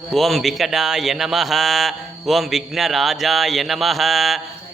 ஓம் விகடாய நமः ஓம் விக்னராஜாய நமः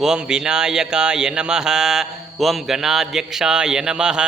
ஓம் விநாயகாய நமः ஓம் கணாத்யக்ஷாய நமः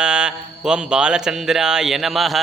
ஓம் பாலச்சந்திராய நமः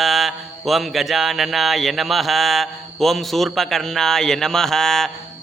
ஓம் கஜானனாய நமः ஓம் சூர்பகர்ணாய நமः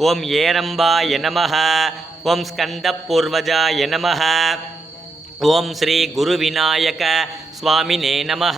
ஓம் ஏரம்பாய நமः ஓம் ஸ்கந்தபூர்வஜாய நமः ஓம் ஸ்ரீ குரு விநாயக சுவாமினே நமஹ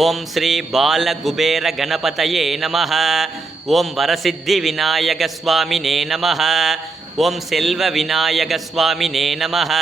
ஓம் ஸ்ரீ பாலகுபேர கணபதயே நமः ஓம் வரசித்தி விநாயக சுவாமினே நமः ஓம் செல்வ விநாயக சுவாமினே நமः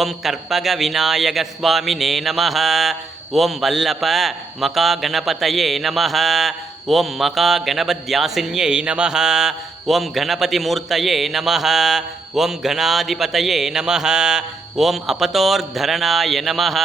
ஓம் கற்பக விநாயக சுவாமினே நமः ஓம் வல்லப மகா கணபதயே நமः ஓம் மகா கணபத்யாசின்யை நமः ஓம் கணபதிமூர்த்தயே நமः ஓம் கணாதிபதயே நமः ஓம் அபதோர்தரணாய நமः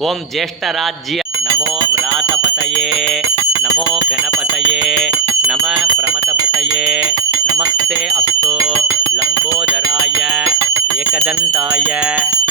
ஓம் ஜேஷ்டராஜ்ய நமோ விராதபதயே நமோ கணபதயே நம பிரமதபதயே நமஸ்தே அஸ்து லம்போதராய ஏகதந்தாய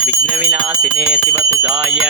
விக்னவிநாசினே சிவசுதாய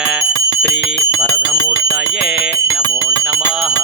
ஸ்ரீ வரதமூர்த்தயே நமோ நமாக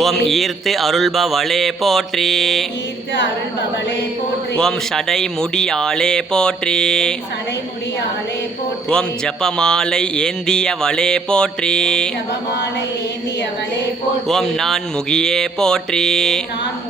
ஓம் ஈர்த்து அருள்பவளே போற்றி ஓம் ஷடை முடியாளே போற்றி சடைமுடியாளே போற்றி ஓம் ஜபமாலை ஏந்தியவளே போற்றி போற்றி. ஓம் நான் முகியே போற்றி. நான்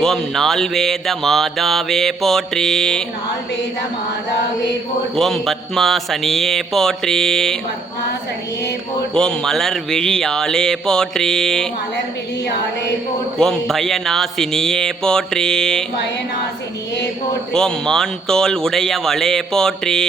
ஓம் நால்வேத மாதாவே போற்றி. நாள் ஓம் பத்மாசனியே போற்றி. பத்மாசனியே ஓம் மலர் விழியாலே போற்றி. மலர் ஓம் பயநாசினியே போற்றி. பயநாசினியே ஓம் மான் தோல் உடையவளே போற்றி.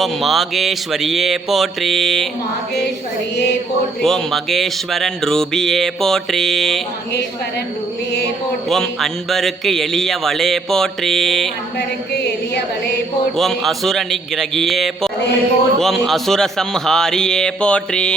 ஓம் மாகேஸ்வரியே போற்றி. ஓம் மகேஸ்வரன் ரூபியே போற்றி. ஓம் அன்பருக்கு எளியவளே போற்றி. ஓம் அசுர நிகிரகியே ஓம் அசுர சம்ஹாரியே போற்றி.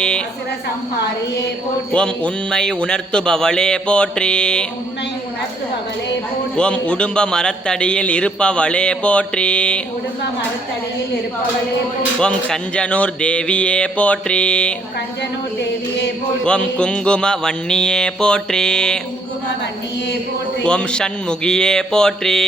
ஓம் உண்மை உணர்த்துபவளே போற்றி. ஓம் உடும்ப மரத்தடியில் இருப்பவளே போற்றி. ஓம் கஞ்சனூர் தேவியே போற்றி. ஓம் குங்கும வன்னியே போற்றி. ஓம் ஷண்முகியே போற்றி.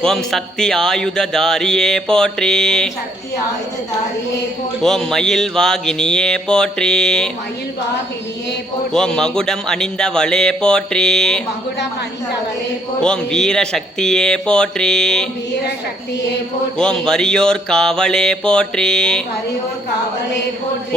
ஓம் சக்தி ஆயுததாரியே போற்றி. ஓம் மயில் வாகினியே போற்றி வாகினியே ஓம் மகுடம் அணிந்தவளே போற்றி ஓம் வீர சக்தியே போற்றி ஓம் வரியோர் காவலே போற்றி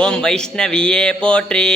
ஓம் வைஷ்ணவியே போற்றி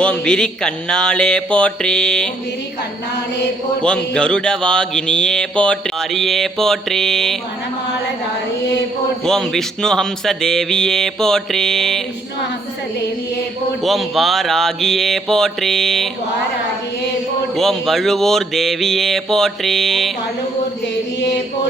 ஓம் விரி கண்ணாலே போற்றி ஓம் கருடவாகினியே போற்றி ஆரியே போற்றி வனமாலதாரியே போற்றி ஓம் விஷ்ணு ஹம்ச தேவியே போற்றி விஷ்ணு ஹம்ச தேவியே போற்றி ஓம் வாராகியே போற்றி வாராகியே போற்றி ஓம் வழுவூர் தேவியே போற்றி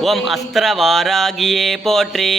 ஓம் அஸ்திரவாராகியே போற்றி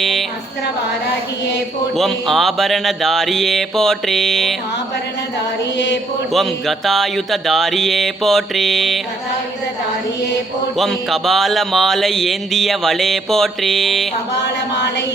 ஓம் ஆபரணதாரியே போற்றி ஓம் கதாயுததாரியே போற்றி ஓம் கபால மாலை ஏந்தியவளே போற்றி கபாலமாலை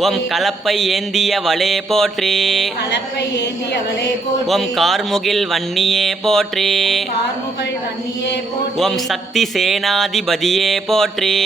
ஓம் கலப்பை ஏந்தியவளே போற்றி கலப்பை ஏந்தியவளே போற்றி ஓம் கார்முகில் வன்னியே போற்றி ஓம் சக்தி சேனாதிபதியே போற்றி.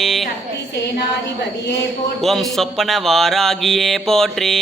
ஓம் சொப்பன வாராகியே போற்றி.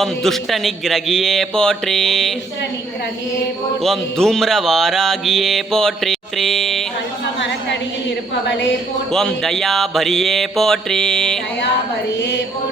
ஓம் துஷ்ட நிகிரகியே போற்றி. ஓம் தூம்ர வாராகியே போற்றி. போற்றி. ஓம் தயாபரியே போற்றி.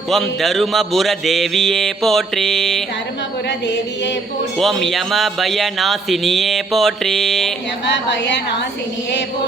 ஓம் தருமபுர தேவியே போற்றி. தருமபுர தேவியே போற்றி. ஓம் யம பய நாசினியே போற்றி.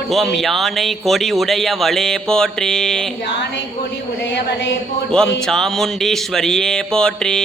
ஓம் யானை கொடி உடையவளே போற்றி. யானை கொடி உடையவளே போற்றி. ஓம் சாமுண்டீஸ்வரியே போற்றி.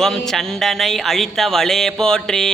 ஓம் சண்டனை அழித்தவளே போற்றி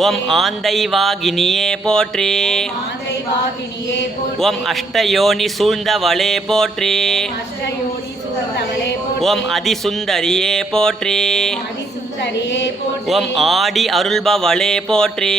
ஓம் ஆந்தை வாகினியே போற்றி ஓம் அஷ்டயோனி சூழ்ந்தவளே போற்றி ஓம் அதிசுந்தரியே போற்றி ஓம் ஆடி அருள்பவளே போற்றி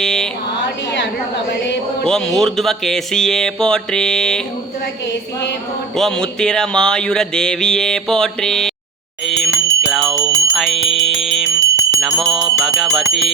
ஓம் ஊர்துவ கேசியே போற்றி ஓம் உத்திரமாயுர தேவியே போற்றி ऐं नमो भगवती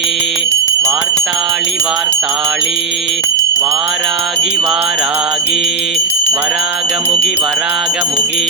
वार्ताळि वार्ताळि ವಾರಾಗಿ ವಾರಾಗಿ ವರಾಗಮುಗಿ ವರಾಗಮುಗಿ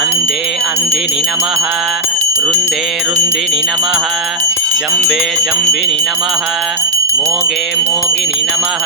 ಅಂದೇ ಅಂದಿನಿ ನಮಃ ರುಂದೇ ರುಂದಿನಿ ನಮಃ ಜಂಬೆ ಜಂಬಿನಿ ನಮಃ ಮೋಗೆ ಮೋಗಿನಿ ನಮಃ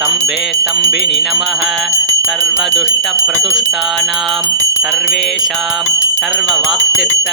ತಂಬೆ ತಂಬಿನಿ ನಮಃ ಸರ್ವದುಷ್ಟ ಪ್ರತುಷ್ಟಾನಾಂ ಸರ್ವೇಷಾಂ ಸರ್ವವಾಕ್ತಿತ್ವ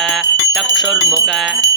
चक्षुर्मुख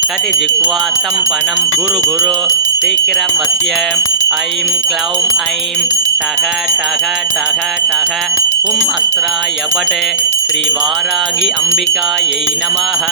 कतिजिह्वा सम्पन्नं गुरु गुरु शीघ्रं वस्य ऐं क्लौं ऐं टः टः टः टः हुम् अस्त्राय पट श्रीवारागि अम्बिकायै नमः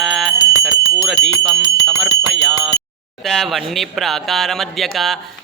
कर्पूरदीपं समर्पयामि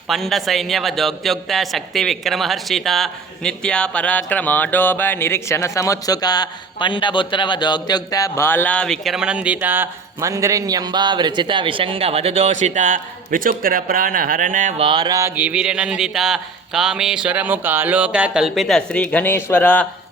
ಪಂಡಸೈನ್ಯವ ದೋಗ್ತ್ಯುಕ್ತ ಶಕ್ತಿ ವಿಕ್ರಮಹರ್ಷಿತ ನಿತ್ಯ ಪರಾಕ್ರಮ ಡೋಬ ನಿರೀಕ್ಷಣ ಸಮತ್ಸುಕ ಪಂಡಪುತ್ರವ ದೋಗ್ತ್ಯುಕ್ತ ಬಾಲ ವಿಕ್ರಮಣಂದಿತ ಮಂದ್ರಿಣ್ಯಂಬ ವಿರಚಿತ ವಿಷಂಗ ವದದೋಷಿತ ವಿಚುಕ್ರ ಪ್ರಾಣ ಹರಣ ವಾರ ಗಿವಿರನಂದಿತ ಕಾಮೇಶ್ವರ ಮುಖಾಲೋಕ ಕಲ್ಪಿತ ಶ್ರೀ ಗಣೇಶ್ವರ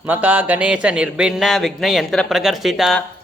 ಮಕಾ ಗಣೇಶ ನಿರ್ಭಿನ್ನ ವಿಘ್ನಯಂತ್ರ ಪ್ರಕರ್ಷಿತ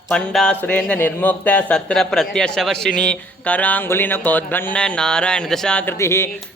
ಪಂಡಾಸುರೇಂದ್ರ ನಿರ್ಮುಕ್ತ ಸತ್ರ ಪ್ರತ್ಯಶವಶಿನಿ ಕರಾಂಗುಲಿನ ಕೋದ್ಭಣ್ಣ ನಾರಾಯಣ ದಶಾಕೃತಿ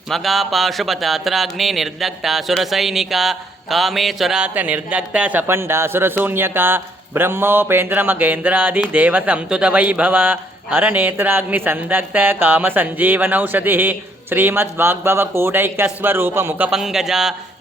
ಮಗಾಪಾಶುಪತಾತ್ರಾಗ್ನಿ ನಿರ್ದಗ್ಧ ಸುರಸೈನಿಕ ಕಾಮೇಶ್ವರಾತ ನಿರ್ದಗ್ಧ ಸಪಂಡಾಸುರಶೂನ್ಯಕ ಬ್ರಹ್ಮೋಪೇಂದ್ರ ಮಗೇಂದ್ರಾದಿ ದೇವಸಂತುತ ವೈಭವ ಹರನೇತ್ರಾಗ್ನಿ ಸಂದಗ್ಧ ಕಾಮ ಸಂಜೀವನೌಷಧಿ ಶ್ರೀಮದ್ವಾಗ್ಭವ ಕೂಡೈಕ ಸ್ವರೂಪ ಮುಖಪಂಗಜ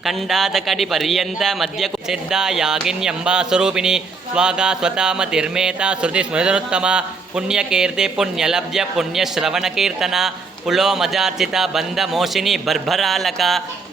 ఖండాతకటి పర్యంత మధ్యకు సిద్ధా యాగిన్యంబా స్వరూపిణి స్వాగా స్వతామతిర్మేత శృతి స్మృతనుత్తమ పుణ్యకీర్తి పుణ్యలబ్ధ్య పుణ్యశ్రవణకీర్తన పులోమజార్చిత బంధమోషిని బర్భరాలక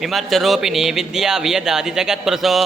విమర్శరూపిణి విద్యా వియదాది జగత్ప్రసో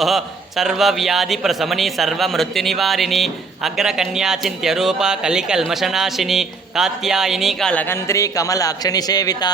సర్వవ్యాధి ప్రసమని సర్వమృత్యు నివారిణి సర్వమృత్యునివారిని అగ్రకన్యాచింత్యరూప కలికల్మషనాశిని కాత్యాయిని కలగంత్రి కమలాక్షనిషేవిత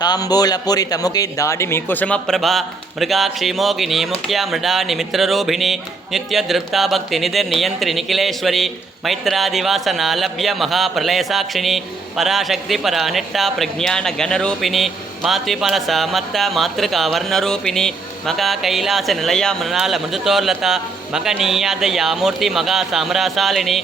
ತಾಂಬೂಲಪೂರಿತಮುಖಿ ದಾಡಿಮಿಕುಸುಮಪ್ರಭಾ ಮೃಗಾಕ್ಷಿಮೋಗಿನಿ ಮುಖ್ಯ ಮೃಡಾನಿ ಮಿತ್ರರೂಭಿಣಿ ನಿತ್ಯದೃಪ್ತಾ ಭಕ್ತಿ ನಿಧಿರ್ನಿಯಂತ್ರಿ ನಿಖಿಲೇಶ್ವರಿ ಮೈತ್ರಾದಿವಾಸನ ಲಭ್ಯ ಮಹಾಪ್ರಲಯಸಾಕ್ಷಿಣಿ ಪರಾಶಕ್ತಿ ಪರಾನಿಟ್ಟ ಪ್ರಜ್ಞಾನ ಘನರೂಪಿಣಿ ಮಾತೃಪಲಸ ಮತ್ತ ಮಾತೃಕಾ ವರ್ಣರೂಪಿಣಿ ಮಗಾ ಕೈಲಾಸ ನಿಲಯ ಮೃಣಾಲ ಮೃದುತೋರ್ಲತ ಮಗನೀಯಾದಯ ಮೂರ್ತಿ ಮಗಾ ಸಾಮ್ರಾಸಾಲಿನಿ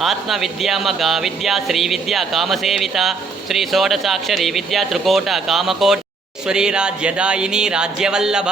ఆత్మ విద్యామగా విద్యా శ్రీ విద్య కామసేవిత శ్రీ షోడసాక్షరి విద్యా త్రికోట కామకోటేశ్వరీ రాజ్యదాయిని రాజ్యవల్లభ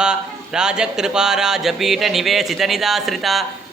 రాజకృపారాజపీఠ నివేశిత నిదాశ్రిత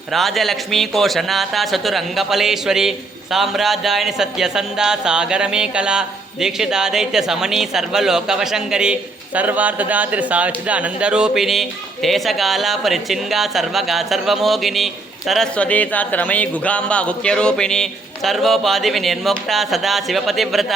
రాజలక్ష్మీకోశనాథ చతురంగపలేశ్వరి సామ్రాజ్యాయని సత్యసంధ సత్యసంద సాగరమేకల దీక్షితాదైత్య సమని సర్వలోకవశంకరి. సర్వార్థదాత్రి సావిచిద ఆనందరూపిణి దేశకాల పరిచిన్గా సర్వగా సర్వమోగిని. సరస్వతీ తాత్రమయి గుగాంబ ముఖ్యరూపిణి. సర్వోపాధి నిర్ముక్త సదా శివపతివ్రత.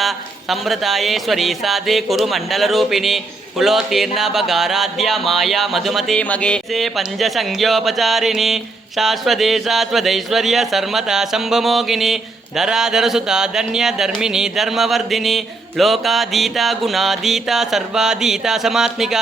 సంవృతాయేశ్వరీ సాధి కురు మండల రూపిణి కులోతీర్ణాపకారాధ్య మాయా మధుమతి మగే. పంచసంగ్యోపచారిణి పంచసంజ్ఞోపచారిణి శాశ్వతైశ్వర్య సర్మత శంభుమోగిని. ధరాధరసుత ధన్య ధర్మిణి ధర్మవర్ధిని లోకాధీత గుణాధీత సర్వాధీత సమాత్మిక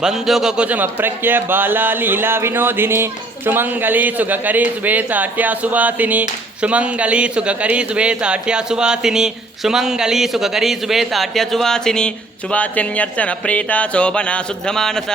బంధుక కుజమ ప్రఖ్య బాలా లీలా వినోదిని సుమంగళి సుఖకరి శుభేతాట్యా సువాసిని సుమంగళీ సుఖకరీ సువేత అట్యా సువాసిని. సుమంగళీ సుఖకరీ సువేత అట్య సువాసిని. సువాసిన్యర్చన ప్రేత శోభన శుద్ధమానస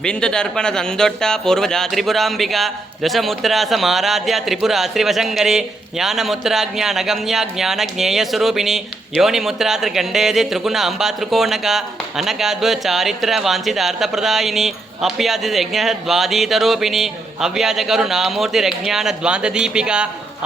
బిందుదర్పణ సందొట్ట పూర్వజా త్రిపురాంబిక. దశముత్ర సమారాధ్య త్రిపుర శ్రీవశంకరి. జ్ఞానముద్రా జ్ఞానగమ్య జ్ఞానజ్ఞేయ స్వరూపిణి. యోనిముద్రా త్రికండేది త్రిగుణ అంబా త్రికోణక. అనకాద్వ చారిత్ర వాంఛితార్థప్రదాయిని అప్యాది యజ్ఞ ద్వాదీతరూపిణి అవ్యాజకరు నామూర్తి రజ్ఞాన ద్వాంతదీపిక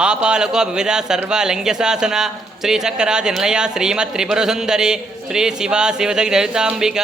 ఆపాలకో వివిధ సర్వ లింగశాసన శ్రీచక్రాది నిలయ శ్రీమత్ త్రిపుర సుందరి శ్రీ శివ శివజగి లలితాంబిక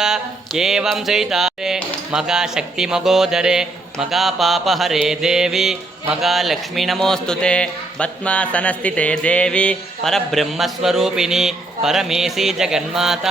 ఏం శ్రీతారే మగా శక్తి మగోదరే మగా పాపహరే దేవి మగా లక్ష్మీ నమోస్తుతే పద్మాసనస్థితే దేవి పరబ్రహ్మస్వరూపిణి పరమేశీ జగన్మాత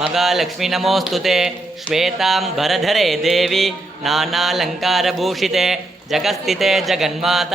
మగా లక్ష్మీ నమోస్తుతే శ్వేతాంబరధరే దేవి నానాలంకారభూషితే ಜಗಸ್ಥಿತೆ ಜಗನ್ಮಾತ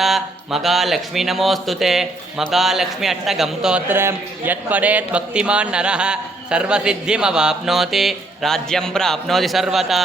ಮಕಾಲಕ್ಷ್ಮಿ ನಮೋಸ್ತುತೆ ಮಕಾಲಕ್ಷ್ಮಿ ಅಟ್ಟಗಂ ತೋತ್ರ ಯತ್ಪಡೇತ್ ಭಕ್ತಿಮಾನ್ ನರಃ ಸರ್ವಸಿದ್ಧಿಮವಾಪ್ನೋತಿ ರಾಜ್ಯಂ ಪ್ರಾಪ್ನೋತಿ ಸರ್ವತಾ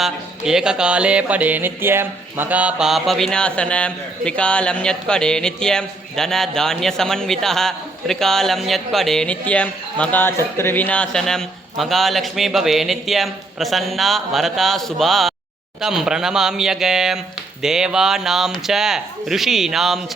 ಏಕಕಾಲೇ ಪಡೆ ನಿತ್ಯಂ ಮಕಾ ಪಾಪ ವಿನಾಶನ ತ್ರಿಕಾಲಂ ಯತ್ಪಡೆ ನಿತ್ಯಂ ಧನ ಧಾನ್ಯ ಸಮನ್ವಿತಃ ತ್ರಿಕಾಲಂ ಯತ್ಪಡೆ ನಿತ್ಯಂ ಮಕಾ ಚತುರ್ವಿನಾಶನಂ ಮಕಾಲಕ್ಷ್ಮೀ ಭವೇ ನಿತ್ಯಂ ಪ್ರಸನ್ನ ವರತಾ ಸುಭಾ भवे नित्यं प्रसन्ना वरता शुभा तं प्रणमाम्यगे देवानां च ऋषीणां च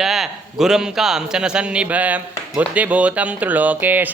गुरुं काञ्चन सन्निभ बुद्धिभूतं त्रिलोकेश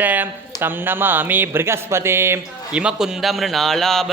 तं नमामि बृहस्पतिं इमकुन्दमृणालाभ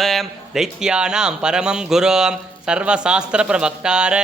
दैत्यानां परमं गुरुं सर्वशास्त्रप्रवक्तार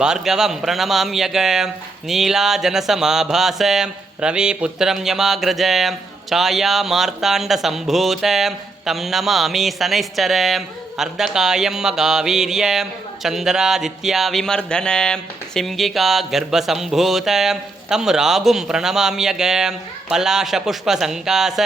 भार्गवं प्रणमाम्यग नीलाजनसमाभास रविपुत्रं यमाग्रज छायामार्ताण्डसम्भूत तं नमामि शनैश्चर अर्धकायं मगावीर्य चन्द्रादित्याविमर्दन सिंहिका गर्भसम्भूत तं रागुं प्रणमाम्यग पलाशपुष्पसङ्कास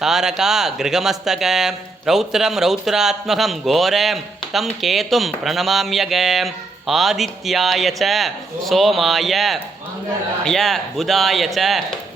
तारका गृगमस्तक रौद्रं रौद्रात्मकं घोरं तं केतुं प्रणमाम्यग ஆதித்யாய ச சோமாய ய புதாய ச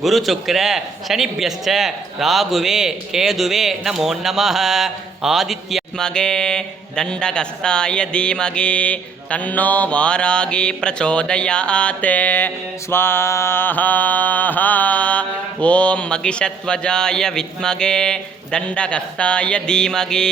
குருச்சுக்ர சனிபியஸ்ச ராகுவே கேதுவே நமோ நம ஆதித்யமகே தண்டகஸ்தாய தீமகே தன்னோ வாராகி பிரச்சோதயாத். ஸ்வாஹா. ஓம் மகிஷத்வஜாய வித்மகே தண்டகஸ்தாய தீமகே.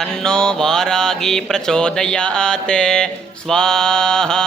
ತನ್ನೋ ವಾರಾಗಿ ಪ್ರಚೋದಯಾತ್. ಸ್ವಾಹಾ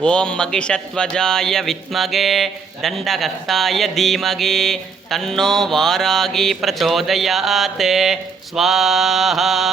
ಓಂ ಮಗಿಷತ್ವಜಾಯ ವಿತ್ಮಗೆ. ದಂಡಕತ್ತಾಯ ಧೀಮಗಿ. ತನ್ನೋ ವಾರಾಗಿ ಪ್ರಚೋದಯಾತ್. ಸ್ವಾಹಾ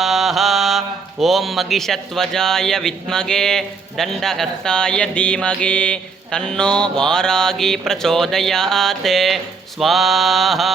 ஓம் மகிஷத்வஜாய வித்மகே தண்டகத்தாய தீமகே தன்னோ வாராகி பிரச்சோதயாத். ஸ்வாஹா.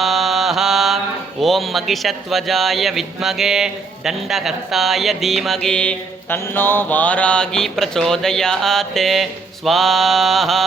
ஓம் மகிஷத்வஜாய வித்மகே தண்டகத்தாய தீமகே தன்னோ வாராகி பிரச்சோதயாத். ஸ்வாஹா.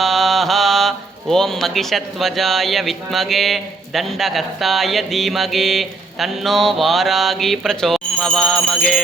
ஓம் மகிஷத்வஜாய வித்மகே தண்டகத்தாய தீமகே தன்னோ வாராகி பிரச்சோமவாமகே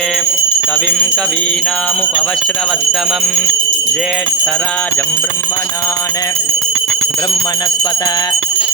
कविं कवीनामुपवश्रवस्तमं ज्येष्ठराजं ब्रह्मणान् ब्रह्मणस्पत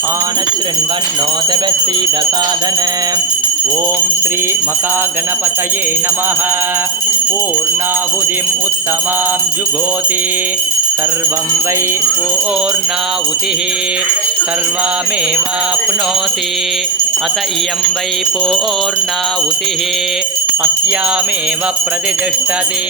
आनशृण्वन्नोतभसीदसादन ॐ श्रीमकागणपतये नमः। पूर्णाहुतिम् उत्तमां जुगोति। सर्वं वै पूर्णाहुतिः। सर्वमेवाप्नोति। अत इयं वै पूर्णाहुतिः अस्यामेव प्रतिष्ठति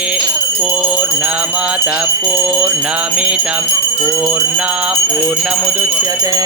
पूर्णमातः पूर्णमितं पूर्णा पूर्णमुदुच्यते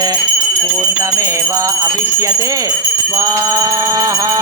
पूर्णमेव अविष्यते स्वाहा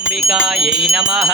अम्बिकायै नमः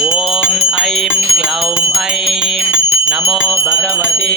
ॐ ऐं क्लौं ऐं नमो भगवते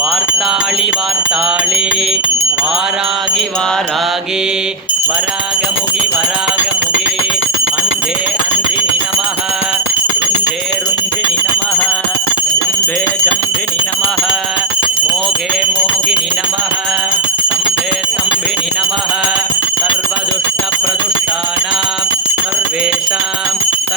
வார்த்தாளி வார்த்தாளே வாராகி வாராகே வராகமுகி வராகம்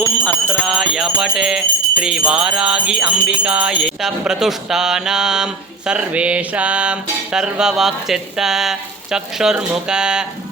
पुम् अत्राय पटे श्रीवारागि अम्बिकायै प्रतुष्टानां सर्वेषां सर्ववाक्चित्त चक्षुर्मुख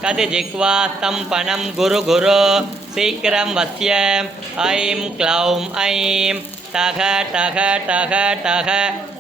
कदिजिह्वा सम्पन्नं गुरु गुरु शीघ्रं वस्य ऐं क्लौं ऐं टघ टघ टघ टघ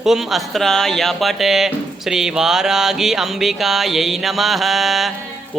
पुम् अस्त्राय पटे श्रीवारागि अम्बिकायै नमः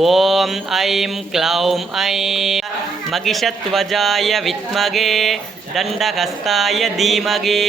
ॐ ऐं क्लौं ऐं महिषध्वजाय विद्मगे दण्डहस्ताय धीमहि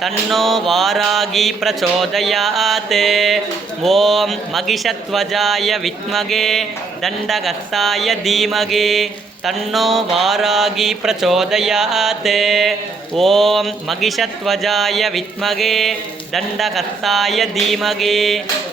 तन्नो वारागी प्रचोदयात् ॐ महिषध्वजाय विद्मगे दण्डहस्ताय धीमहि तन्नो वारागी प्रचोदयात् ॐ महिषध्वजाय विद्मगे दण्डहस्ताय धीमहि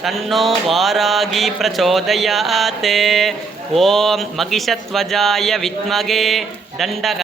तन्नो वारागी प्रचोदयात् ॐ महिषध्वजाय विद्मगे दण्डः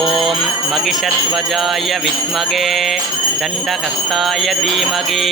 ॐ महिषध्वजाय विद्मगे दण्डहस्ताय धीमहि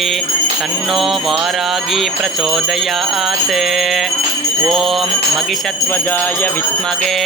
तन्नो वारागी प्रचोदयात् ॐ महिषध्वजाय विद्मगे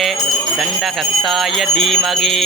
दण्डहस्ताय धीमहि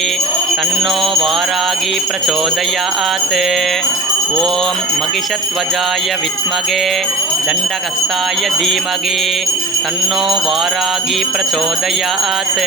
तन्नो वारागी प्रचोदयात् ஓம் மகிஷத்வஜாய வித்மகே தண்டகஸ்தாய தீமகே தன்னோ வாராகி பிரச்சோதயாத்.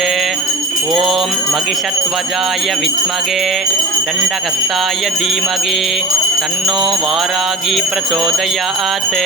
ஓம் மகிஷத்வஜாய வித்மகே தண்டகஸ்தாய தீமகே தன்னோ வாராகி பிரச்சோதயாத்.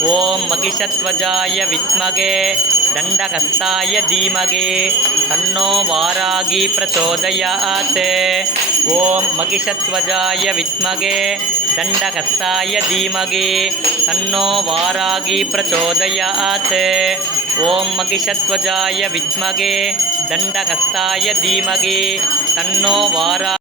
ஓம் மகிஷத்வஜாய வித்மகே தண்டகத்தாய தீமகே. தன்னோ வாராகி பிரச்சோதயாத். ஓம் மகிஷத்வஜாய வித்மகே. தண்டகத்தாய தீமகே. தன்னோ வாராகி பிரச்சோதயாத். ஓம் மகிஷத்வஜாய வித்மகே. தண்டகத்தாய தீமகே. தன்னோ வாரா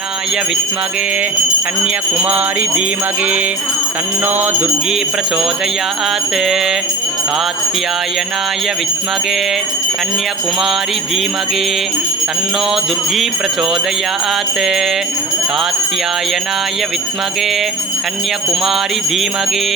नाय विद्महे कन्याकुमारि धीमहि तन्नो दुर्गी प्रचोदयात् कात्यायनाय विद्महे कन्याकुमारि धीमहि तन्नो दुर्गी प्रचोदयात् कात्यायनाय विद्महे कन्याकुमारि धीमहि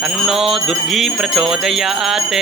तन्नो दुर्गी प्रचोदयात्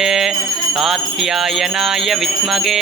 कात्यायनाय विद्महे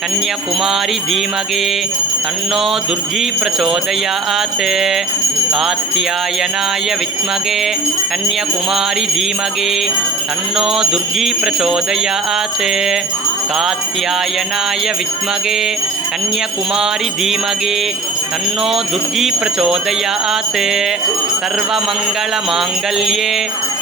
ಕನ್ಯಾಕುಮಾರಿ ಧೀಮಗೆ ತನ್ನೋ ದುರ್ಗಿ ಪ್ರಚೋದಯಾತ್. ಕಾತ್ಯಾಯನಾಯ ವಿತ್ಮಗೆ ಕನ್ಯಾಕುಮಾರಿ ಧೀಮಗೆ ತನ್ನೋ ದುರ್ಗಿ ಪ್ರಚೋದಯಾತ್. ಕಾತ್ಯಾಯನಾಯ ವಿತ್ಮಗೆ ಕನ್ಯಾಕುಮಾರಿ ಧೀಮಗೆ ತನ್ನೋ ದುರ್ಗಿ ಪ್ರಚೋದಯ ಆತೆ ಸರ್ವಮಂಗಳ ಮಾಂಗಲ್ಯೇ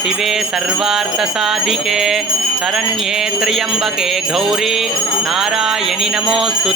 ಶಿವೇ ಸರ್ವಾರ್ಥ ಸಾಧಿಕೆ. శరణ్యే త్ర్యంబకే గౌరీ నారాయణి నమోస్తు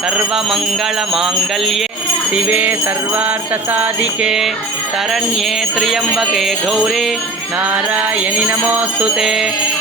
సర్వమంగళమాంగళ్యే శివే సర్వార్థసాధికే శరణ్యే త్ర్యంబకే గౌరీ నారాయణి నమోస్తు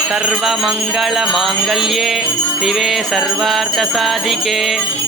సర్వమంగళమాంగళ్యే శివే సర్వార్థసాధికే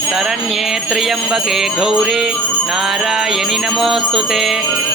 శరణ్యే త్ర్యంబకే గౌరీ నారాయణి నమోస్తుతే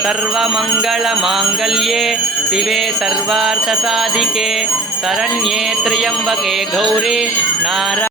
సర్వమంగళమాంగళ్యే శివే సర్వార్థసాధికే శరణ్యే త్ర్యంబకే గౌరీ నారా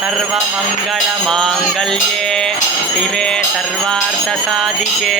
సర్వమంగళమాంగళ్యే శివే సర్వార్థసాధికే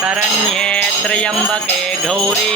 శరణ్యే త్రయంబకే గౌరీ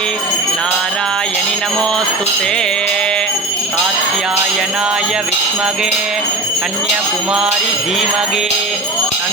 నారాయణి నమోస్తు కాత్యాయనాయ విష్మగే కన్యాకుమారి ధీమగే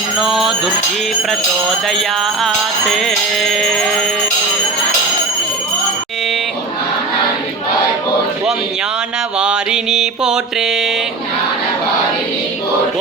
तन्नो दुर्गी प्रचोदयात् ஓம் ஞானவாரிணி போற்றே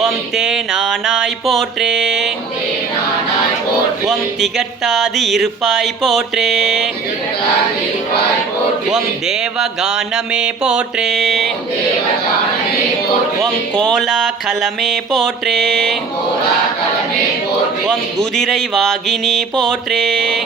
ஓம் தே நானாய் போற்றே ஓம் திகட்டாது இருப்பாய் போற்றே ஓம் தேவகானமே போற்றே. ஓம் கோலாகலமே போற்றே. ஓம் குதிரை வாகினி போற்றே.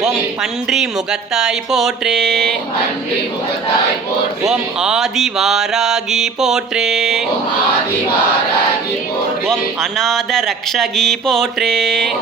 ஓம் பன்றி முகத்தாய் போற்றே. ஓம் ஆதிவாராகி போற்றே. ஓம் அநாத ரக்ஷகி போற்றே.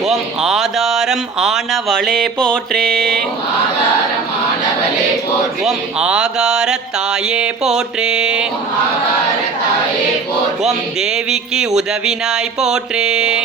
ஓம் ஆதாரம் ஆனவளே போற்றே. ஓம் ஆகாரத்தாயே போற்றே. ஓம் தேவிக்கு உதவினாய் போற்றே.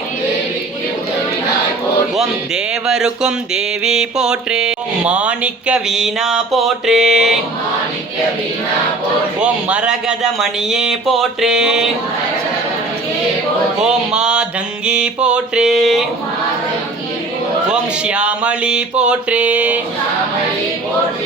ஓம் தேவருக்கும் தேவி போற்றே. ஓம் மாணிக்க வீணா போற்றே. ஓம் மரகத மணியே போற்றே. ஓம் மாதங்கி போற்றே. ஓம் ஷியாமளி போற்றே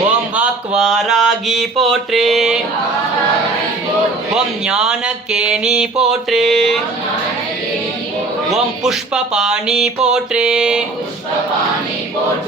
ஓம் வாக்வாராகி போற்றே ஓம் ஞானகேணி போற்றே ஓம் புஷ்பபாணி போற்றே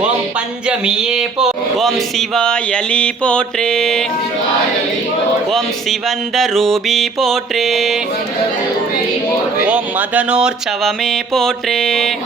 ஓம் பஞ்சமியே போ ஓம் சிவாயலி போற்றே. ஓம் சிவந்த ரூபி போற்றே. ஓம் மதனோர் சவமே போற்றே.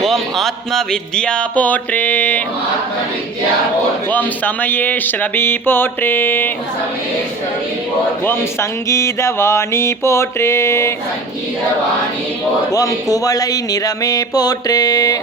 ஓம் ஆத்ம வித்யா போற்றே. ஓம் சமயே ஸ்ரபி போற்றே. ஓம் சங்கீதவாணி போற்றே. ஓம் குவளை நிறமே போற்றே.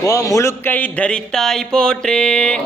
ஓம் முழுக்கை தரி தரித்தாய் போற்றே.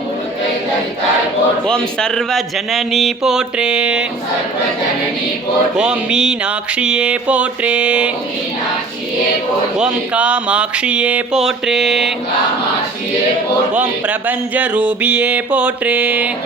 ஓம் சர்வ ஜனனி போற்றே. ஓம் மீனாட்சியே போற்றே. ஓம் காமாட்சியே போற்றே. ஓம் பிரபஞ்ச ரூபியே போற்றே.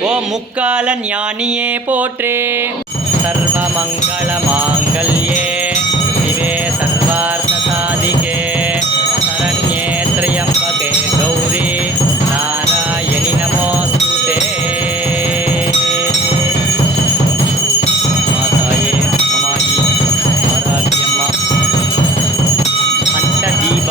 ஓம் முக்கால ஞானியே போற்றே. சர்வமங்கள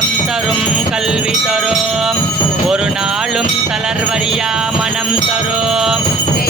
மனம் தரும் கல்வி தரும். ஒரு நாளும் தளர்வறியா மனம் தரும்.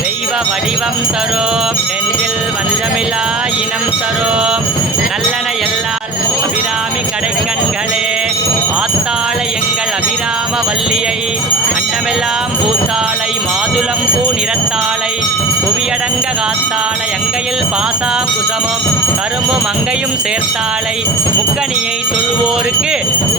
தெய்வ வடிவம் தரும். நெஞ்சில் வஞ்சமிலா இனம் தரும். நல்லன எல்லார் அபிராமி கடைக்கண்களே. ஆத்தாள எங்கள் அபிராம வல்லியை அண்டமெல்லாம் பூத்தாளை மாதுளம் பூ நிறத்தாளை. புவியடங்க காத்தாள எங்கையில் பாசாங்குசமும் கரும்பும் அங்கையும் சேர்த்தாளை முக்கணியை தொழுவோருக்கு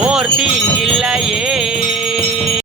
ஓர்த்தி இங்கில்லையே